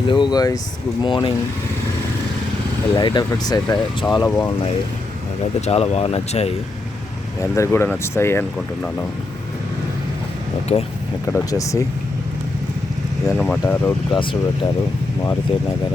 Hello guys good morning light effects అయితే చాలా బాగున్నాయి. నాకైతే చాలా బాగా నచ్చాయి. అందరికి కూడా నచ్చుతాయి అనుకుంటున్నాను. ఓకే ఇక్కడ వచ్చేసి ఇదన్నమాట. రోడ్ క్రాస్ పెట్టారు. మారుతి నగర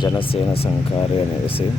జనసేన సంకారి అనేసి.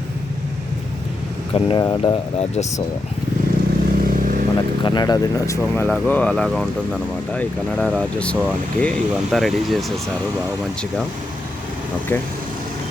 కన్నడ రాజ్యోత్సవం. కన్నడ దినోత్సవం ఎలాగో అలాగా ఉంటుందన్నమాట. ఈ కన్నడ రాజ్యోత్సవానికి ఇవంతా రెడీ చేసేసారు బాగా మంచిగా. ఓకే?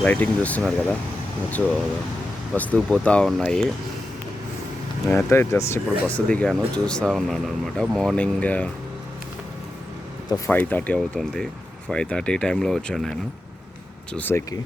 లైటింగ్ చూస్తున్నారు కదా? చూ వస్తూ పోతూ ఉన్నాయి. నేనైతే జస్ట్ ఇప్పుడు బస్సు దిగాను చూస్తూ ఉన్నాను అనమాట మార్నింగ్ ఫైవ్ థర్టీ అవుతుంది. ఫైవ్ థర్టీ టైంలో వచ్చాను నేను చూసేకి.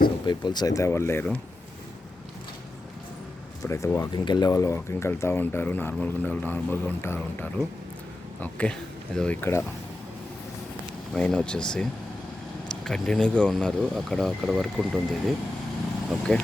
సో పీపుల్స్ అయితే ఎవరు లేరు. ఇప్పుడైతే వాకింగ్కి వెళ్ళే వాళ్ళు వాకింగ్కి వెళ్తూ ఉంటారు నార్మల్గా ఉండే వాళ్ళు నార్మల్గా ఉంటా ఉంటారు. ఓకే ఏదో ఇక్కడ మెయిన్ వచ్చేసి కంటిన్యూగా ఉన్నారు. అక్కడ అక్కడ వరకు ఉంటుంది ఇది. ఓకే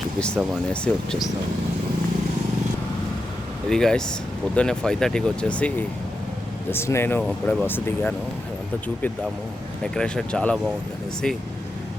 చూపిస్తాం అనేసి వచ్చేస్తాం. ఇది గాయస్ పొద్దున్నే ఫైవ్ థర్టీకి వచ్చేసి జస్ట్ నేను అప్పుడే బస్సు దిగాను. అదంతా చూపిద్దాము. డెకరేషన్ చాలా బాగుంది అనేసి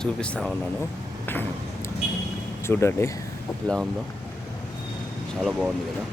చూపిస్తా ఉన్నాను. చూడండి ఇలా ఉందో. చాలా బాగుంది కదా.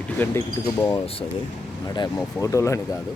ఇటుకంటే ఇటుక బాగా వస్తుంది. అంటే మా ఫోటోలోని కాదు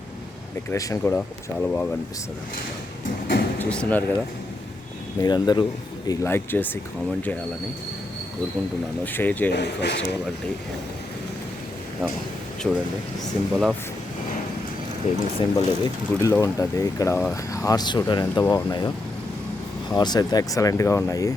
డెకరేషన్ కూడా చాలా బాగా అనిపిస్తుంది. చూస్తున్నారు కదా మీరందరూ ఈ లైక్ చేసి కామెంట్ చేయాలని కోరుకుంటున్నాను. షేర్ చేయండి ఫస్ట్ వంటి చూడండి సింబల్ ఆఫ్ ఏమి సింబల్ ఇది? గుడిలో ఉంటుంది. ఇక్కడ హార్స్ చూడండి ఎంత బాగున్నాయో. హార్స్ అయితే ఎక్సలెంట్గా ఉన్నాయి.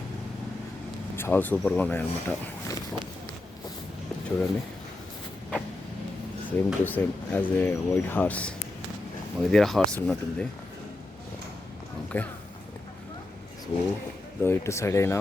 చాలా సూపర్గా ఉన్నాయి అన్నమాట. చూడండి. Same to same as a white horse Magadheera horse ఉన్నట్టుంది. ఓకే సో దో ఇటు సైడ్ అయినా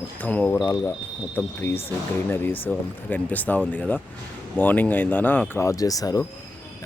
మొత్తం ఓవరాల్గా మొత్తం ట్రీస్ గ్రీనరీస్ అంతా కనిపిస్తూ ఉంది కదా. మార్నింగ్ అయిందాన క్రాస్ చేస్తారు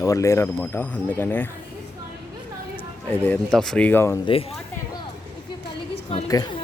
ఎవరు లేరనమాట. అందుకనే ఇది ఎంత ఫ్రీగా ఉంది. If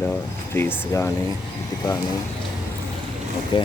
ఇక్కడ ఫీస్ కానీ ఇది కానీ. ఓకే.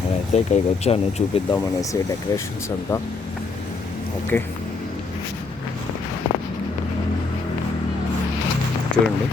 నేనైతే ఇక్కడికి వచ్చాను చూపిద్దాం అనేసి డెకరేషన్స్ అంతా. ఓకే. చూడండి.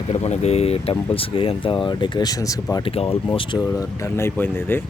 ఇక్కడ మనకి టెంపుల్స్కి అంత డెకరేషన్స్కి పార్టీకి ఆల్మోస్ట్ డన్ అయిపోయింది ఇది.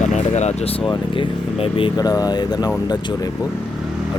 కర్ణాటక రాజ్యోత్సవానికి మేబీ ఇక్కడ ఏదైనా ఉండొచ్చు రేపు.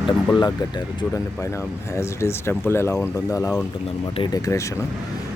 టెంపుల్ లాగా కట్టారు. చూడండి పైన యాజ్ ఇట్ ఈస్ టెంపుల్ ఎలా ఉంటుందో అలా ఉంటుంది అనమాట ఈ డెకరేషన్.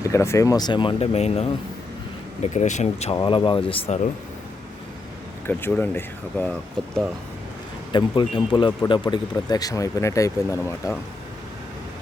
ఇక్కడ ఫేమస్ ఏమంటే మెయిన్ డెకరేషన్ చాలా బాగా చేస్తారు. ఇక్కడ చూడండి ఒక కొత్త టెంపుల్ టెంపుల్ అప్పుడప్పటికి ప్రత్యక్షం అయిపోయినట్టు అయిపోయింది అనమాట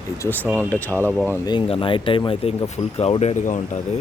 ఇది చూస్తూ ఉంటే చాలా బాగుంది. ఇంకా నైట్ టైం అయితే ఇంకా ఫుల్ క్రౌడెడ్గా ఉంటుంది.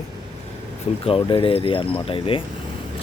ఫుల్ క్రౌడెడ్ ఏరియా అనమాట ఇది.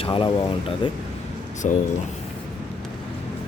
చాలా బాగుంటుంది. సో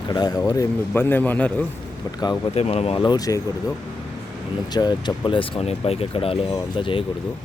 ఇక్కడ ఎవరు ఏమి ఇబ్బంది ఏమన్నారు బట్ కాకపోతే మనం అలౌ చేయకూడదు. మనం చె- చెప్పులు వేసుకొని పైకి ఎక్కడాలు అంతా చేయకూడదు.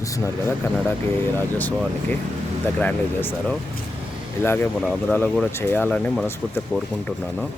చూస్తున్నారు కదా కన్నడకి రాజ్యోత్సవానికి ఇంత గ్రాండ్గా చేస్తారు. ఇలాగే మన ఆంధ్రాలో కూడా చేయాలని మనస్ఫూర్తిగా కోరుకుంటున్నాను.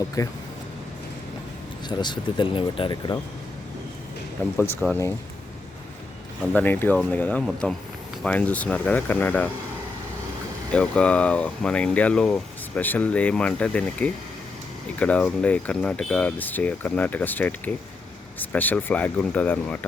ఓకే. సరస్వతి తల్లిని పెట్టారు ఇక్కడ. టెంపుల్స్ కానీ అంతా నీట్గా ఉంది కదా మొత్తం పాయింట్ చూస్తున్నారు కదా కన్నడ. ఒక మన ఇండియాలో స్పెషల్ ఏమంటే దీనికి ఇక్కడ ఉండే కర్ణాటక డిస్ట్రిక్ట్ కర్ణాటక స్టేట్కి స్పెషల్ ఫ్లాగ్ ఉంటుంది అనమాట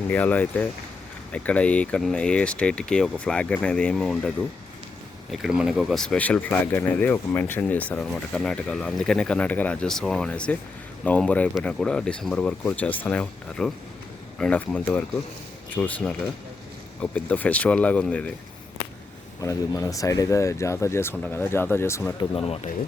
ఇండియాలో అయితే ఇక్కడ ఏ కన్నా ఏ స్టేట్కి ఒక ఫ్లాగ్ అనేది ఏమీ ఉండదు. ఇక్కడ మనకు ఒక స్పెషల్ ఫ్లాగ్ అనేది ఒక మెన్షన్ చేస్తారనమాట కర్ణాటకలో. అందుకనే కర్ణాటక రాజ్యోత్సవం అనేసి నవంబర్ అయిపోయినా కూడా డిసెంబర్ వరకు చేస్తూనే ఉంటారు. అండ్ హాఫ్ మంత్ వరకు చూస్తున్నారు. కదా ఒక పెద్ద ఫెస్టివల్ లాగా ఉంది ఇది. మనకి మన సైడ్ అయితే జాతర చేసుకుంటాం కదా జాతర చేసుకున్నట్టు ఉందన్నమాట ఇది.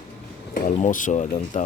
ఆల్మోస్ట్ అదంతా.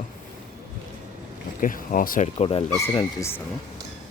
ఓకే ఆ సైడ్ కూడా వెళ్ళేసి నేను తీస్తాను.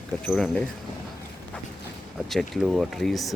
ఇక్కడ చూడండి. ఆ చెట్లు ఆ ట్రీస్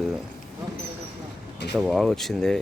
అంతా బాగా వచ్చింది.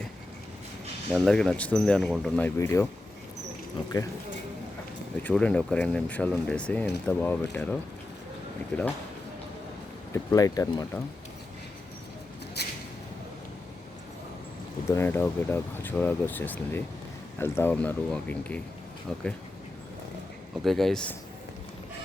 మీ అందరికీ నచ్చుతుంది అనుకుంటున్నా ఈ వీడియో. ఓకే మీరు చూడండి ఒక రెండు నిమిషాలు ఉండేసి ఎంత బాగా పెట్టారో. ఇక్కడ టిప్ లైట్ అనమాట పొద్దున డాగ్ డాగ్ చూడాల్సి వచ్చేసింది. వెళ్తూ ఉన్నారు వాకింగ్కి. ఓకే? Okay guys.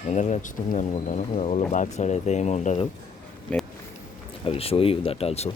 అందరికీ నచ్చుతుంది అనుకుంటాను. వాళ్ళ బ్యాక్ సైడ్ అయితే ఏమి ఉండదు. I will show you that also.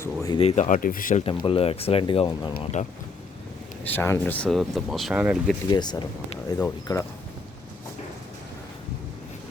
So ఇదైతే ఆర్టిఫిషియల్ టెంపుల్ ఎక్సలెంట్గా ఉందన్నమాట. స్టాండర్డ్స్ స్టాండర్డ్ గట్టిగా వేస్తారు అనమాట ఏదో ఇక్కడ.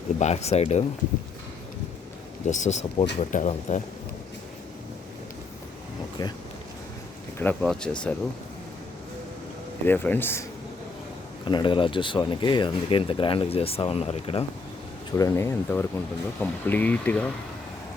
ఇది బ్యాక్ సైడ్. జస్ట్ సపోర్ట్ పెట్టారు అంతే ఓకే ఇక్కడ క్రాస్ చేశారు. ఇదే ఫ్రెండ్స్ కర్ణాటక రాజ్యోత్సవానికి అందుకే ఇంత గ్రాండ్గా చేస్తూ ఉన్నారు ఇక్కడ. చూడండి ఎంతవరకు ఉంటుందో. కంప్లీట్గా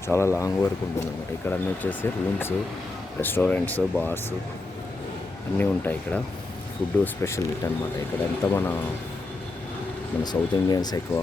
చాలా లాంగ్ వరకు ఉంటుంది అన్నమాట. ఇక్కడ అన్నీ వచ్చేసి రూమ్స్ రెస్టారెంట్స్ బార్స్ అన్నీ ఉంటాయి ఇక్కడ. ఫుడ్ స్పెషల్ ఇట్ అనమాట ఇక్కడ. ఎంత మన మన సౌత్ ఇండియన్స్ ఎక్కువ.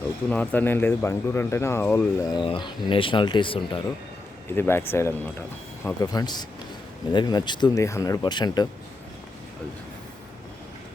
సౌత్ నార్త్ అనేం లేదు. బెంగళూరు అంటేనే ఆల్ నేషనాలిటీస్ uh, ఉంటారు. ఇది బ్యాక్ సైడ్ అనమాట ఓకే ఫ్రెండ్స్ మీ దగ్గర నచ్చుతుంది హండ్రెడ్ పర్సెంట్.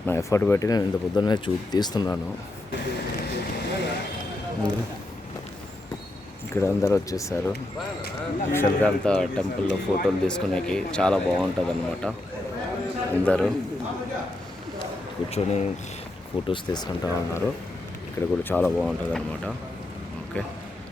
నా ఎఫర్ట్ పెట్టి నేను ఇంత పొద్దున్నే చూ తీస్తున్నాను. ఇక్కడ అందరు వచ్చేసారు. యాక్చువల్గా అంతా టెంపుల్లో ఫోటోలు తీసుకునేకి చాలా బాగుంటుంది అనమాట అందరూ కూర్చొని ఫొటోస్ తీసుకుంటా ఉన్నారు. ఇక్కడ కూడా చాలా బాగుంటుంది అనమాట ఓకే.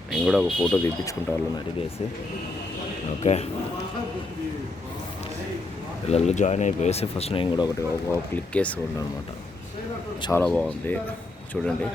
నేను కూడా ఒక ఫోటో తీపించుకుంటా వాళ్ళని అడిగేసి. ఓకే. పిల్లలు జాయిన్ అయిపోయేసి ఫస్ట్ నేను కూడా ఒకటి ఒక క్లిక్ వేసుకున్నాను అనమాట చాలా బాగుంది. చూడండి.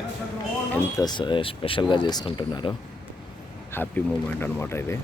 ఎంత స్పెషల్గా చేసుకుంటున్నారో. హ్యాపీ మూమెంట్ అనమాట ఇది.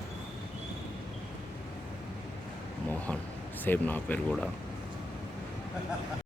మోహన్ సేమ్ నా పేరు కూడా.